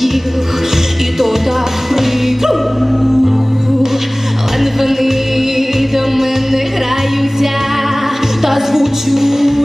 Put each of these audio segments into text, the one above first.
їх, і то так прикро, але вони до мене граються, та звучу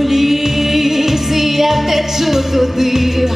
ліс, і я втечу туди,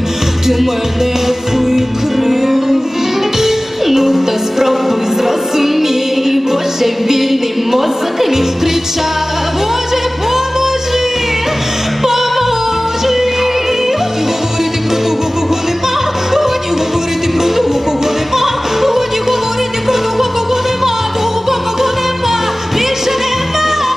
ти мене.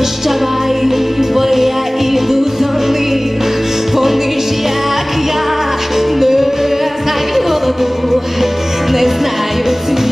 прощавай, бо я іду до них, вони ж як я не знаю, голову, не знають.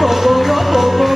oh, oh, oh, oh.